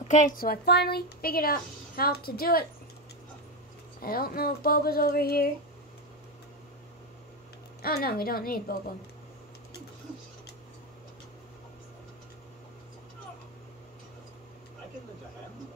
Okay, so I finally figured out how to do it. I don't know if Boba's over here. Oh no, we don't need Boba. I can lend a hand.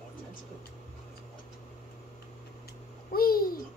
Or tentacle. Whee!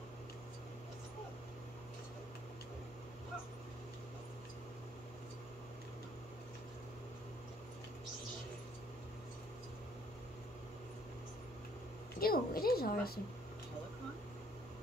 Ew, it is awesome. Helicon?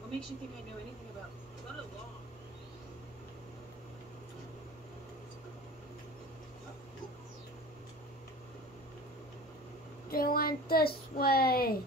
What makes you think I know anything about Not a law. Went this way.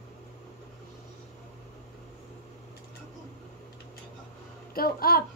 Go up.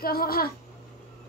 Go up.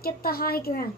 Get the high ground.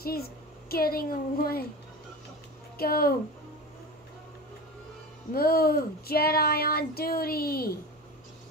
She's getting away. Go. Move. Jedi on duty.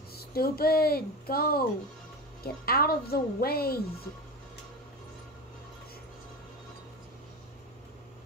Stupid. Go. Get out of the way.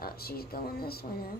Oh, she's going this way now.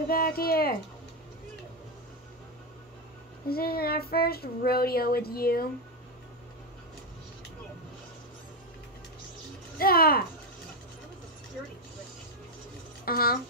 Get back here. This isn't our first rodeo with you. Ah! That was a dirty trick. Uh huh.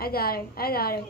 I got her. I got her.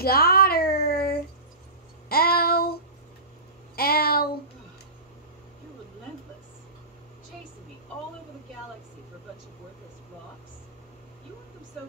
Got her. L. L. You're relentless. Chasing me all over the galaxy for a bunch of worthless rocks. You want them so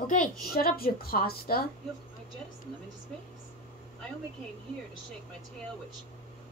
Okay, shut up, Jocasta. you'll I jettison them into space. I only came here to shake my tail, which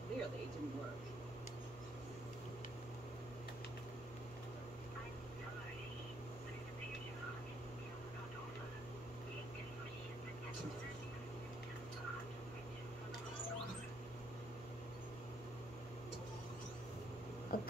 clearly didn't work.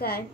Okay.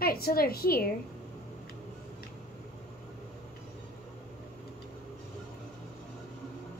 Alright, so they're here.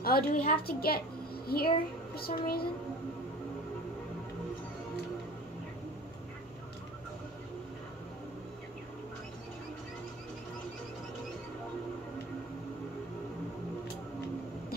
Oh, do we have to get here for some reason?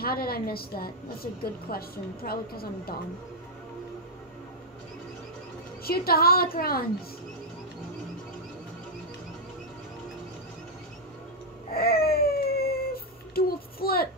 How did I miss that? That's a good question. Probably because I'm dumb. Shoot the holocrons! Flip.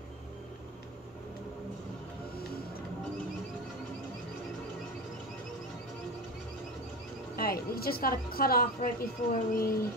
Alright, we just gotta cut off right before we...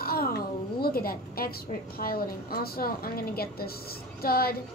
Oh, look at that expert piloting. Also, I'm gonna get the stud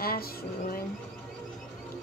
asteroid.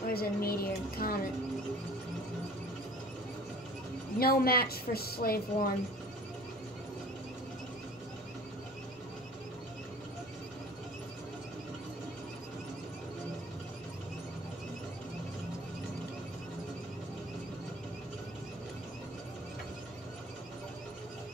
Or is it meteor? Comet. No match for Slave One.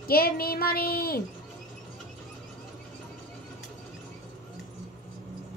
Give me money!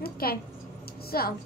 Okay, so.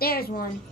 There's one.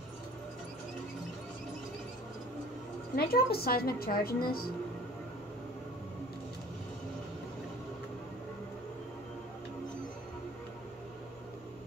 Can I drop a seismic charge in this?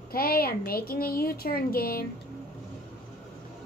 Okay, I'm making a U-turn game.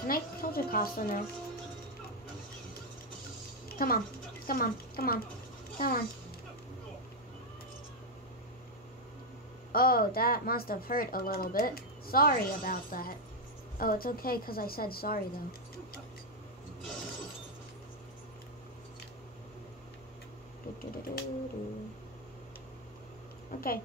Can I kill Jocasta now? Come on, come on, come on, come on. Oh, that must have hurt a little bit. Sorry about that. Oh, it's okay because I said sorry though. Okay,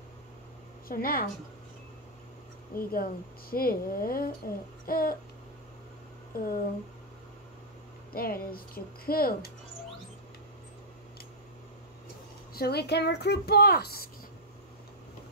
so now we go to uh, uh, there it is, Jakku. So we can recruit Bossk.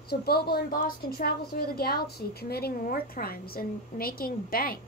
So Boba and Bossk can travel through the galaxy, committing war crimes and making bank.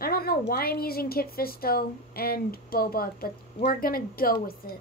I don't know why I'm using Kit Fisto and Boba, but we're gonna go with it.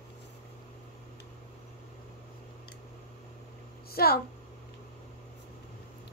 So,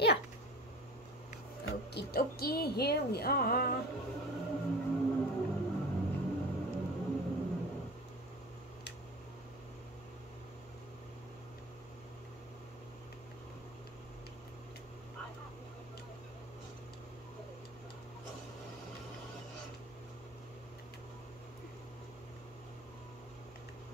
yeah. Okie dokie, here we are.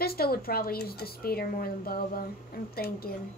Fisto would probably use the speeder more than Boba. I'm thinking.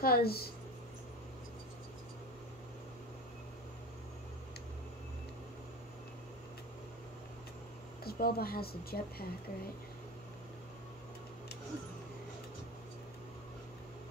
Cause Cause Boba has a jetpack, right?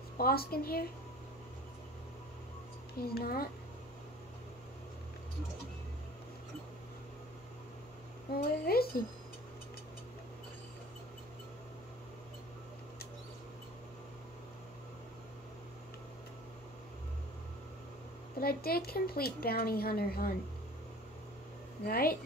Is Bossk in here? He's not. Well, where is he? I did complete Bounty Hunter Hunt. Right?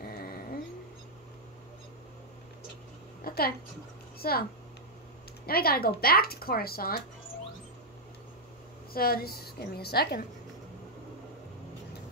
Uh, okay. So, now we gotta go back to Coruscant. So, just give me a second.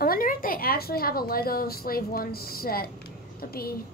I wonder if they actually have a Lego Slave 1 set. That'd be...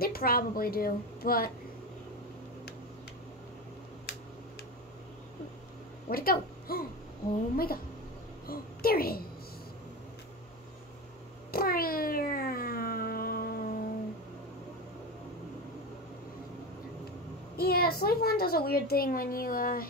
They probably do, but... Where'd it go? Oh my god. There it is. Yeah, Slave One does a weird thing when you uh,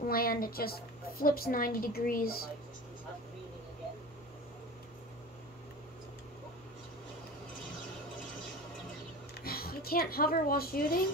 land. It just flips 90 degrees. I can't hover while shooting.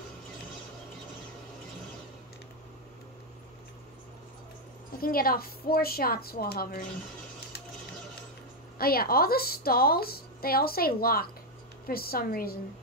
I can get off four shots while hovering. Oh yeah, all the stalls, they all say lock for some reason.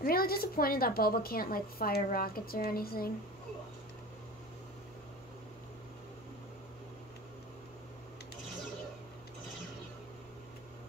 I'm really disappointed that Boba can't like fire rockets or anything.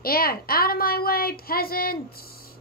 Yeah, out of my way, peasants!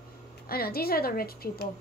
I know, these are the rich people.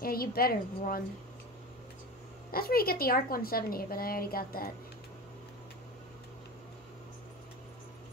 Yeah, you better run. That's where you get the ARC 170, but I already got that.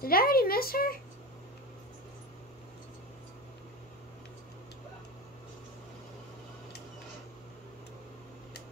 Did I already miss her?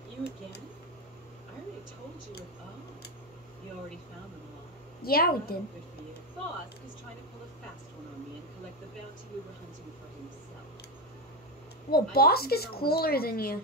You again? I already told you it. Oh, you already found them all. Yeah, we did. Good for you. Bossk is trying to pull a fast one on me and collect the bounty we were hunting for himself. Well, Bossk is cooler than you.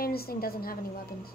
shame this thing doesn't have any weapons.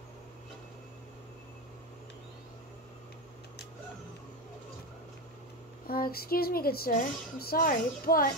Uh, excuse me, good sir. I'm sorry, but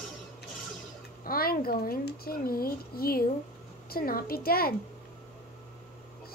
I'm going to need you to not be dead.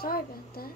Sorry about that.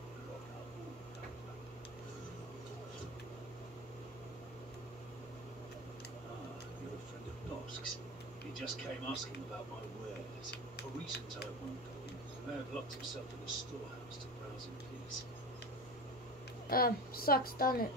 Ah, you're a friend of Bossk's. He just came asking about my wares. For reasons I won't go into, the man locked himself in the storehouse to browse in peace. Uh, sucks, doesn't it?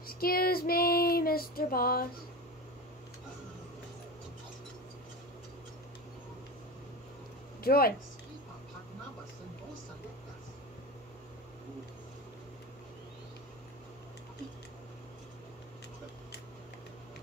Excuse me, Mr. Bossk. Droid.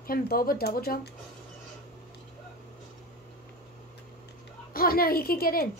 Can Boba double jump? No, he could get in.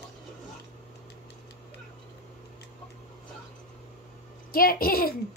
Get in!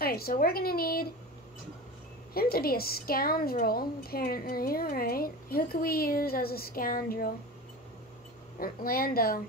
Alright, so we're gonna need him to be a scoundrel, apparently. Alright. Who could we use as a scoundrel? Uh, Lando.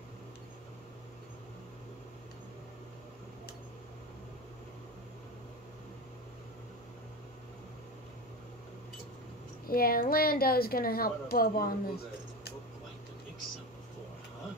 Yeah, Lando's gonna help Bob on this. Quite the mix-up before, huh?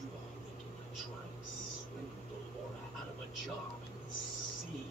You all thinking I'm trying to swindle Aura out of a job. See,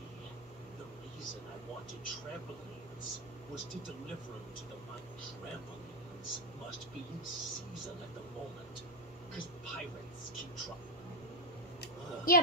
the reason I wanted trampolines was to deliver them to them on trampolines must be in season at the moment. Because pirates keep trying.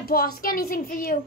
Boss, anything for you.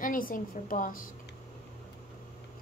Anything for boss.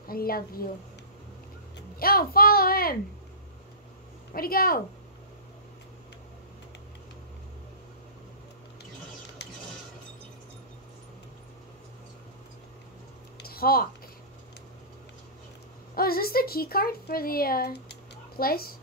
I love you. Yo, follow him! Where'd he go? Talk. Oh, is this the key card for the uh, place?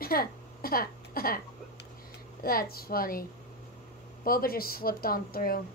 That's funny. Boba just slipped on through.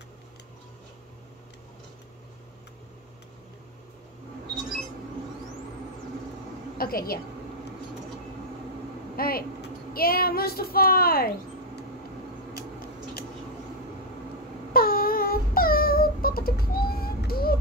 Okay, yeah. Alright. Yeah, Mustafar!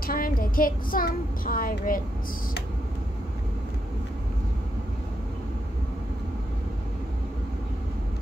Time to kick some pirates.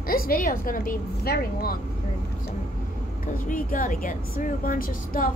This video is gonna be very long for some, cause we gotta get through a bunch of stuff.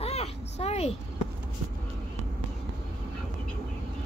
Ah, sorry. Yeah, boss, your mom's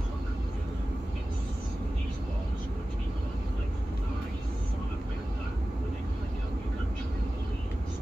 not on villain in these walls were to be gone like I saw Bella when they find out you got trampolines.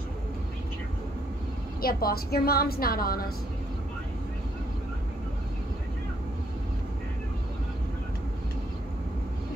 So be careful. Yeah, boss, your mom's not on us.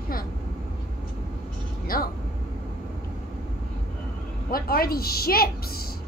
Huh. No. What are ships?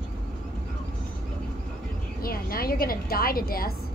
Yeah, now you're gonna die to death.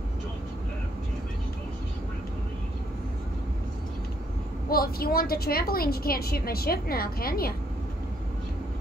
Well, if you want the trampolines, you can't shoot my ship now, can you?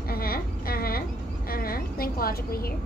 Uh huh. Uh huh. Uh huh. Think logically here.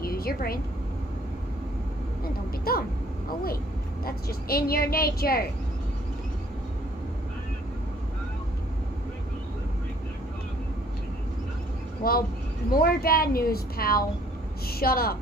Use your brain. And don't be dumb. Oh wait, that's just in your nature. Well, more bad news, pal. Shut up.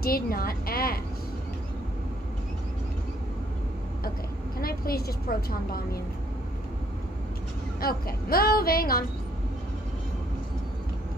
Did not ask. Okay, can I please just proton bomb you? Okay, moving on.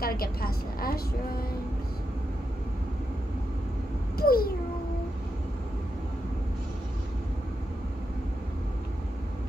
Gotta get past the asteroids.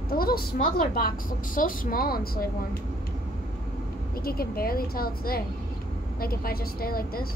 The little smuggler box looks so small in Slave 1. Like you can barely tell it's there. Like if I just stay like this.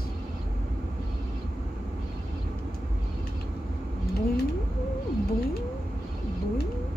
Boom, boom, boom.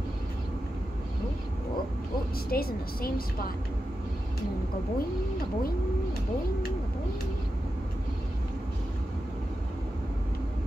Oh, oh, oh, it stays in the same spot. And then go boing, a boing, a boing, a boing.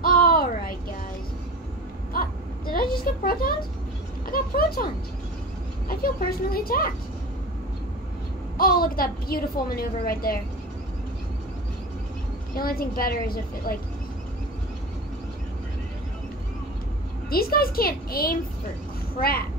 Alright, guys. Uh, did I just get protons? I got protons. I feel personally attacked. Oh, look at that beautiful maneuver right there. The only thing better is if it, like... These guys can't aim for crap.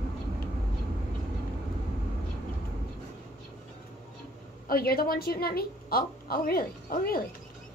Oh, you're the one shooting at me? Oh, oh really? Oh, really?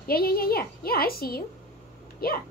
Yeah, yeah, yeah, yeah. Yeah, I see you. Yeah.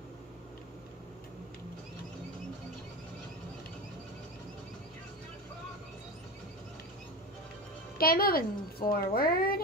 Okay, moving forward.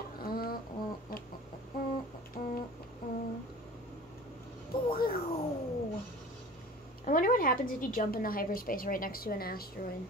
I wonder what happens if you jump into hyperspace right next to an asteroid.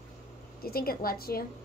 Do you think it lets you?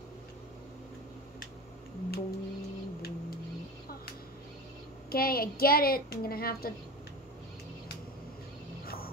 Okay, I get it. I'm gonna have to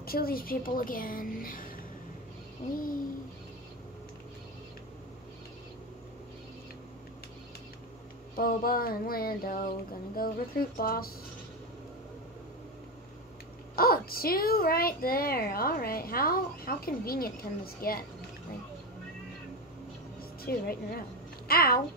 kill these people again. Whee. Boba and Lando we're gonna go recruit Bossk. Oh, two right there. All right. How how convenient can this get? Like, two right now. Ow!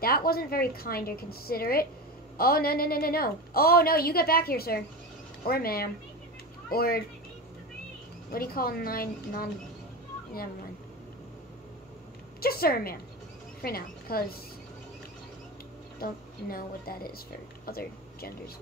That wasn't very kind or considerate. Oh no no no no no! Oh no! You get back here, sir, or ma'am, or what do you call nine non? Never mind. Just sir, ma'am, for now, because don't know what that is for other genders.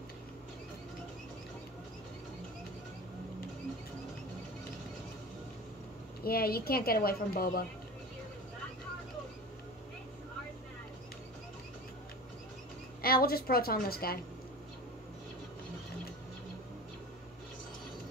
Yeah, you can't get away from Boba. Ah, we'll just proton this guy.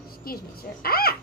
Excuse me, sir. Ah!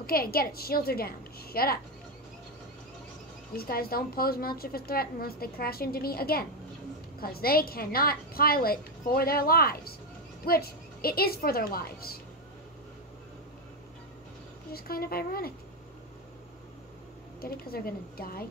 Okay, get it. Shields are down. Shut up. These guys don't pose much of a threat unless they crash into me again. Because they cannot pilot for their lives. Which, it is for their lives. Which is kind of ironic. Get it? Because they're going to die?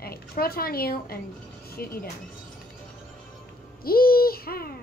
Alright, proton you and shoot you down. Yeehaw!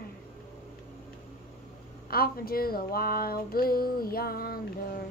Off into the wild blue yonder.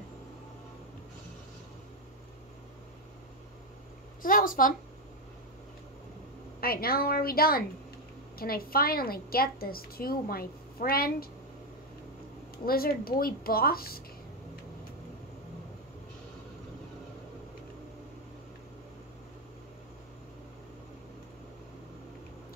So that was fun. Alright, now are we done? Can I finally get this to my friend, Lizard Boy Bossk?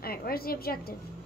Alright, where's the objective?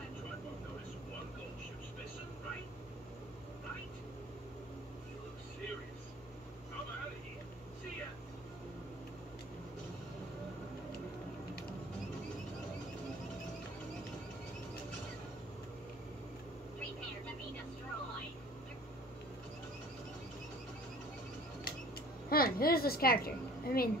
Huh, who is this character? I mean,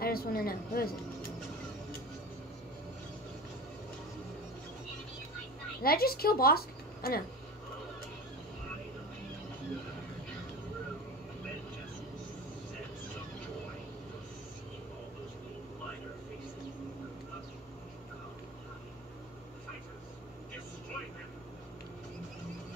I just want to know. Who is it? Did I just kill Bossk? Oh no.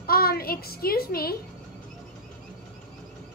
Um, excuse me.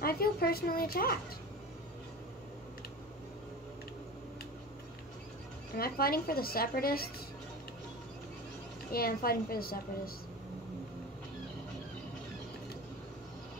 I feel personally attacked. Am I fighting for the separatists? Yeah, I'm fighting for the separatists.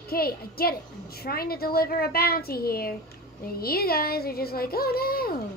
Okay, I get it. I'm trying to deliver a bounty here. But you guys are just like, oh no!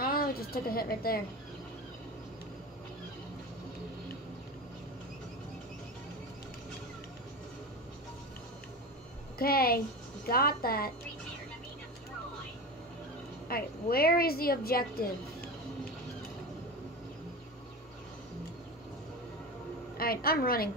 Oh, just took a hit right there. Okay, got that. Alright, where is the objective? Alright, I'm running.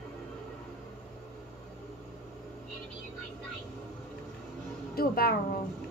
Do a barrel roll.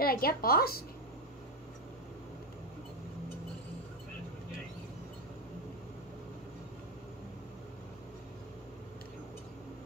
Did I get Bossk?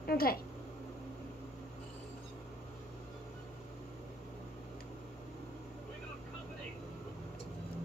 Okay.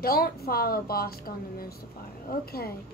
Don't follow Bossk on the Mustafar. Okay.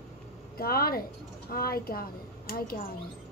Got it. I got it. I got it.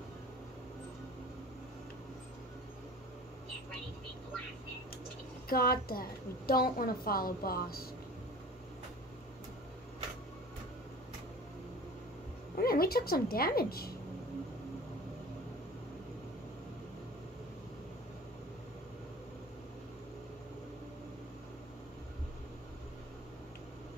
Got that. We don't want to follow Bossk. Oh man, we took some damage.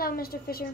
Hello, Mr. Fisher.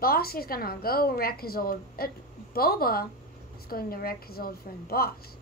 Bossk is gonna go wreck his old. Uh, Boba is going to wreck his old friend Bossk.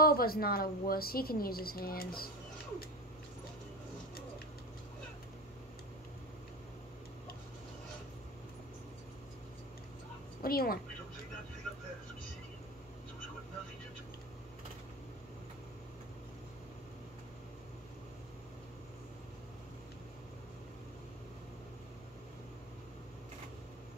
Boba's not a wuss. He can use his hands. What do you want? We don't take that thing up there as obsidian, so it's got nothing to do.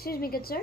Excuse me, good sir.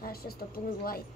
That's just a blue light.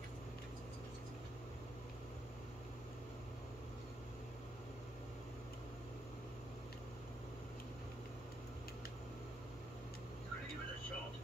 You gonna give it a shot?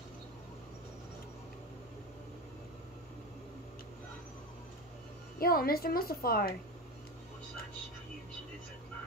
Yo, Mr. Mustafar. What's that strange lizard man? I know he Mr. now.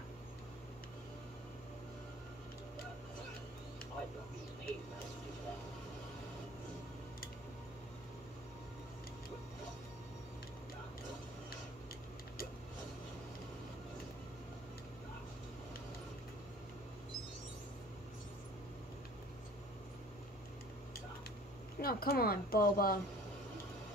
No, come on, Boba.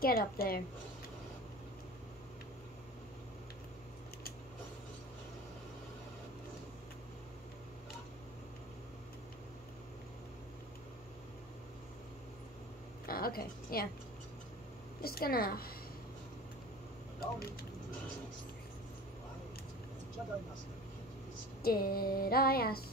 Get up there. Oh, okay, yeah. Just gonna. Did I ask?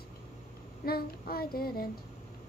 No, I didn't.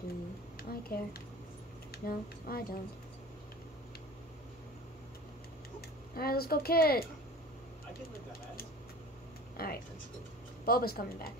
Do I care? No, I don't. Alright, let's go, kid. Alright. Boba's coming back.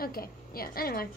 Okay, yeah, anyway.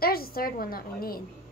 There's a third one that we need.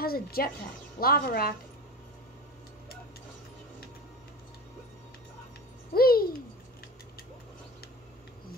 Has a jetpack. Lava rock. Whee!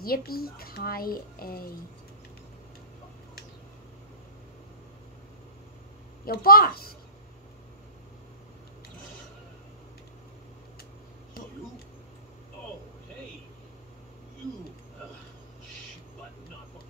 Yippee ki a. Yo, boss! You? Oh, hey. You. Uh, shit button, not one.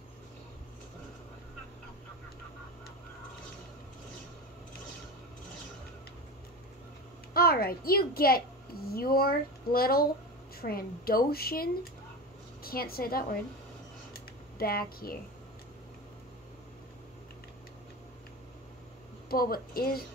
Alright, you get your little Trandoshan. Can't say that word. Back here. Boba, is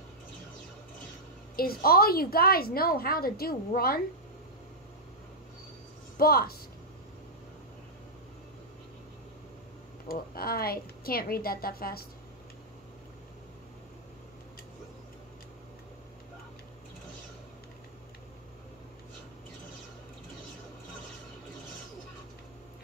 is all you guys know how to do run? Boss. Oh, I can't read that that fast.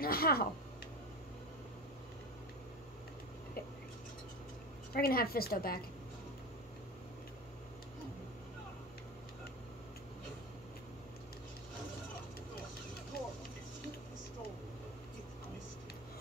Ow. We're gonna have Fisto back.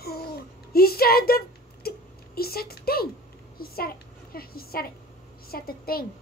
he said the, the he said the thing. He said it. He said it. He said the thing.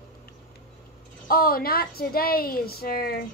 Oh, not today, sir.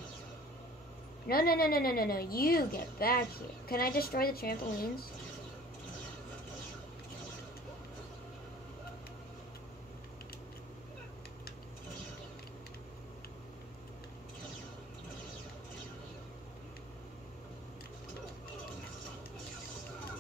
No, no, no, no, no, no, no. You get back here. Can I destroy the trampolines?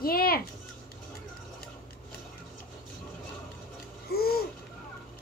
Yeah.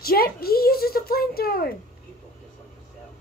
Jet, he uses the flamethrower. People just like yourself.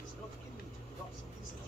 He's not killing you. Not so easily.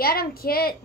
Get him, Kit.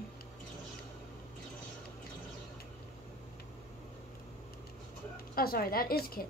Oh, sorry, that is Kit.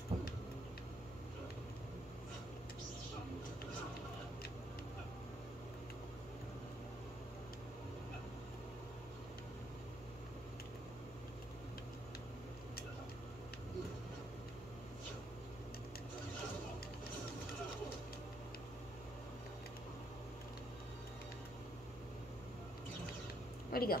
Where'd he go?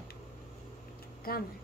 Come on.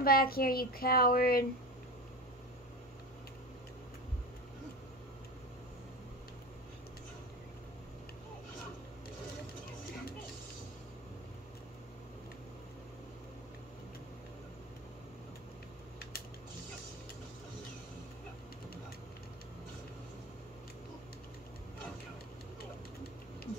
Come back here, you coward.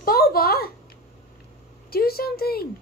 Boba! Do something!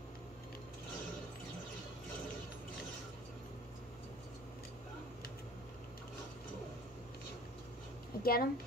I get him.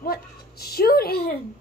What? Shoot him!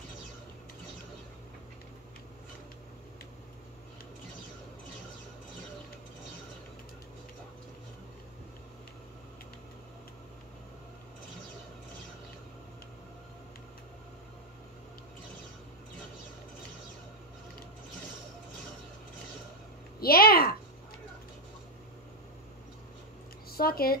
Suck it.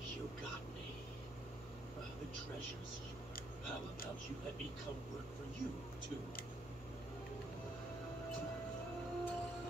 You got me. Uh, the treasure's yours. How about you let me come work for you, too?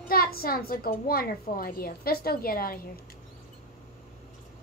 That sounds like a wonderful idea. Fisto, get out of here.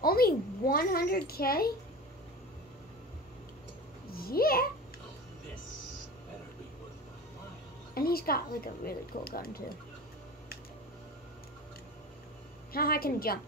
Only 100k? Yeah. This better be worth my while. And he's got like a really cool gun too. How I can jump?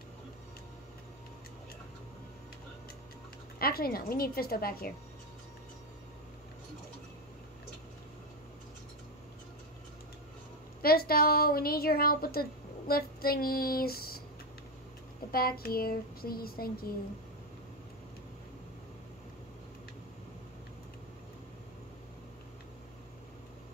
Actually, no. We need Fisto back here. Fisto, we need your help with the lift thingies. Get back here, please. Thank you.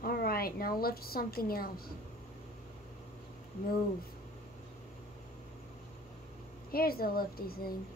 Alright, now lift something else. Move. Here's the lifty thing.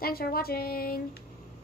Thanks for watching.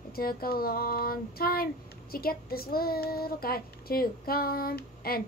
It took a long time to get this little guy to come and,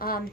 um,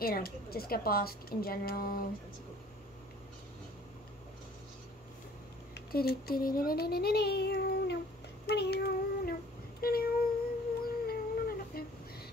you know, just get Bossk in general.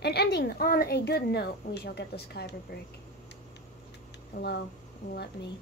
And ending on a good note, we shall get this kyber brick. Hello, let me.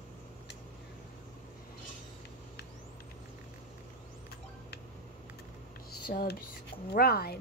Subscribe.